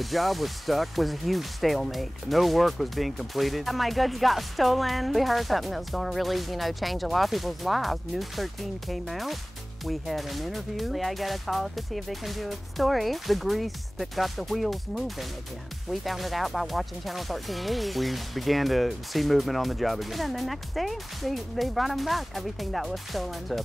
The job was stuck. It was a huge stalemate. No work was being completed. My goods got stolen. We heard something that was going to really, you know, change a lot of people's lives. News 13 came out. We had an interview. I got a call to see if they can do a story. The grease that got the wheels moving again. We found it out by watching Channel 13 News. We began to see movement on the job again. And the next day, they, they brought them back, everything that was stolen. It's a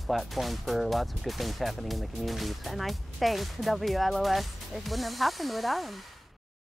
platform for lots of good things happening in the communities. And I thank WLOS. It wouldn't have happened without them.